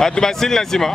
bato basili na nsima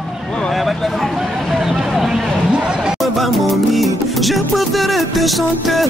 bamomi je préfère te chanter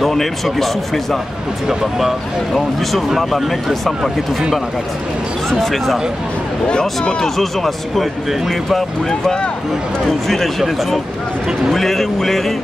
donc nayebi soki souffle eza kotika bamba donc biso vraimen bamaitre sans paquet tovimba na kati souffle eza yango sikoyo tozozonga sikoyo boulevard boulevard tozwi regi des eaux wuleri wuleri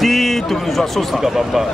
ti tozwa sosa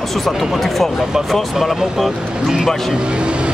sosa tokoti force force mbala moko lumbashi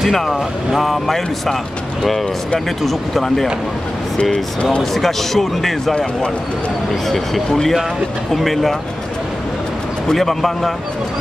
ti na mayelu sar sika nde tozokutana nde yango donc esika show nde eza yango wana kolia komela kolia bambanga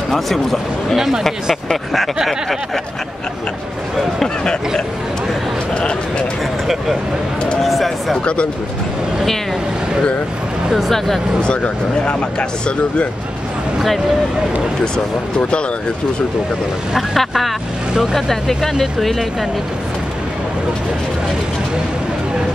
na se kozala kokata mpe toza kaka makasi esali yo bien très bien ok ça va tokotala na retour soki tokokata na tokokata te ka nde toyelaki ka nde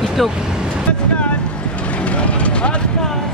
kitoko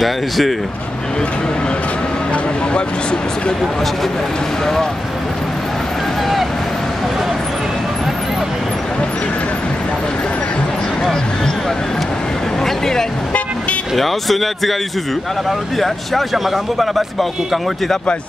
Danger. yango soni atika lisusu charge ya makambo bana basi bakokoka yango te eza mpasi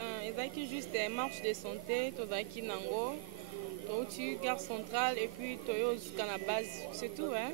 Euh, ezalaki juste euh, marche de santé tozalaki nango touti gare centrale et puis toyo zuka na base c'est tout hein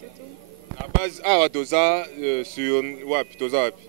c'est tout na base awa toza euh, sur wapi toza wapi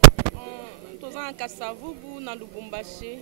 toza na kasavubu na lubumbashi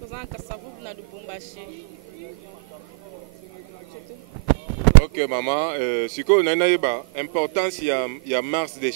toza na kasavubu na lubumbashi ok mama euh, sikoyo nani nayeba importance ya, ya marche de,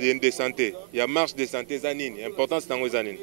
de, de santé ya marche de santé eza nini importance nango eza nini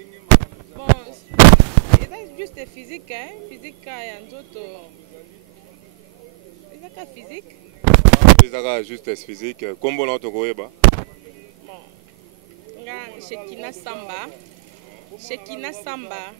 juste physique hein? physique ka ya nzoto ezaka physique ezaka juste physique nkombo na yo tokoyeba bon nga shekina samba shekina samba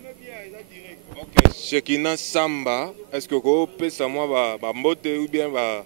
ok shekina samba est ce que okopesa mwa bambote ba ou bien ba,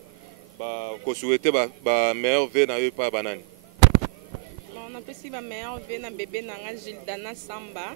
ba, kosuete ba, ba meilleur ve na yo epai banani Bon, napesi ba meilleur vie na bebe na nga Gildana Samba.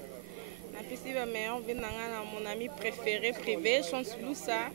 Napesi ba meilleur vie na nga na mon ami préféré privé Chance Lusa.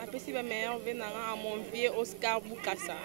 Napesi ba meilleur vie na nga à mon vieux Oscar Bukasa.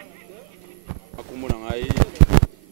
Akumbo na ngai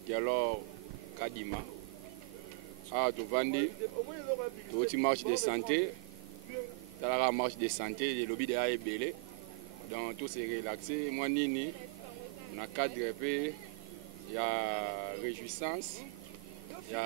Dialor Kadima. Awa tovandi touti marche de santé talaka marche de santé elobi deya ebele donc to se relaxer mwa nini na cadre mpe ya réjouissance ya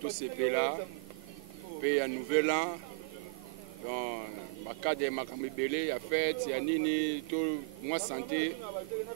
tosepela mpe ya nouvel an donc bakade ya makambo ebele ya fete ya nini to mwa sante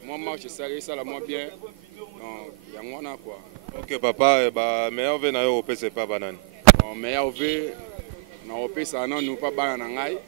mwa marche esala esala mwa bien donc yango wana kua ok papa eh, ba meilleur ve na yo opesa epa banani bon meilleur ve na opesa nanu mpa bana na ngai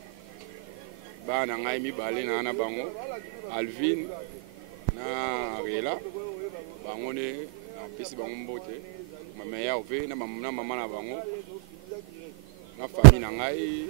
bana na ngai mibale naa na bango alvine na rela bango nde napesi bango mbote mameilleur ve na mama na bango na famille na ngai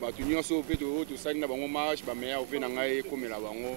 bato nyonso mpe tosali na bango marche bameilleur ve na ngai ekomela bango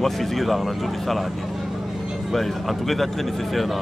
mwa physique ezalaka na nzoto esalaka te en tout cas eza très nécessaire na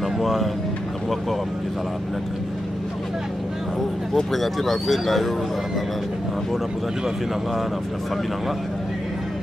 na mwa na mwa corps ya moto ezalaka mpena très bien bopresente bavene na yo ah, bon na présente bavene na nga na famille na nga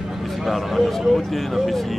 napesi bana na nga nyonso bote napesi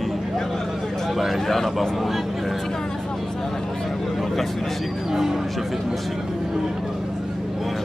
baya na bango lokasi musik chefet musik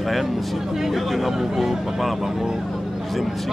rayan musik epenga moko papa na bango Mzee Musiku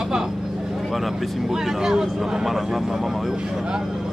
wana apesi mbote na mama na nga mama mayo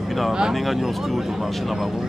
mpe na baninga nyonso te oyo tomarche na bango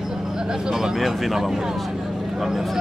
na bameilleur vie na bango nyonso bamerci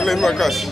elei makasi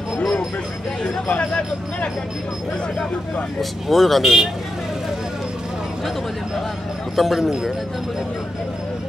oyoka ndeni otamboli mingi eh?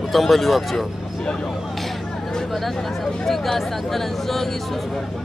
otamboli wapi yo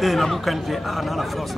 te nabukani te a na na force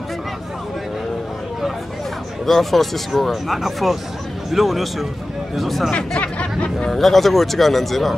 oza na force sikoyo na na force biloko nyonso ezosala nga kati koyotikala na nzela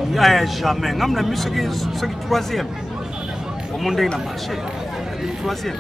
jamais ngam na mi soki soki troisième omo ndenge na marché troisième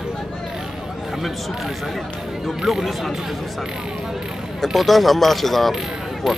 quand même souple ezali donc biloko nyonso na nzoto ezosala importance ya marche ezalaka pourquoi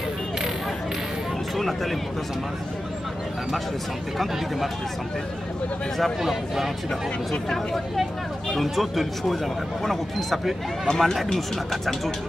soki natala importance ya marche la marche de santé quand on dit que marche de santé eza mpona kogarantir d'abord nzoto na yo donc nzoto ilfo ezalaka mpona kokimisa mpe bamaladi mosusu na kati ya nzoto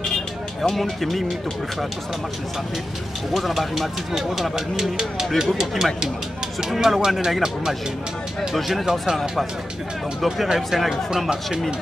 yango omoni ke mingi topréfère tosala marche de santé okoza na barhumatisme okoza na banini donc ekoki kokimakima surtout ngai lokola nde nayaki na problème ya gene donc gene ezakosala na mpasi donc docteur ayebisa nga il faut na marché mine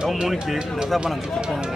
yango omoni ke naza bana nzoto kongo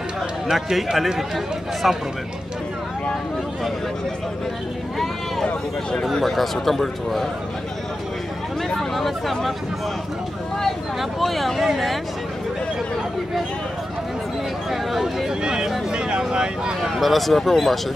nakei aller retour sans problème olingi makasi otamboli tuwa na po yango me mbala nsima mpe omarche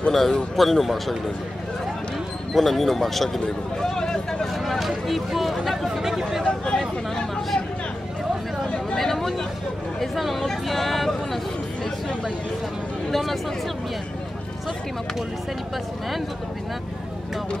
mpo na yo mpo nini omarchaki lelo mpo na nini omarchaki lelo mais namoni eza nango bien mpo na souffle so ebakisama donc na sentir bien sauf ke makolo esali mpasi na ya nzoto mpena normal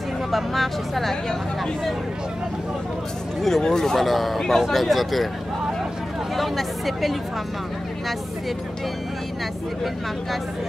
Sinon ba marche sala bien makasi. Nini okoloba na ba organisateur? Donc nasepeli vraiment, nasepeli, nasepeli makasi.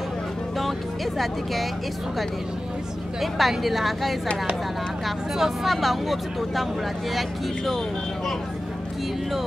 Donc ezala te ke esuka lelo ebandelaka kaka ezalaka zalaka sofa bango biso totambola te ya kilo kilo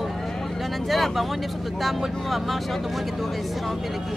donc na nzela na bango nde biso totamboli mpo ba marche yango tomonike toresira mpe leki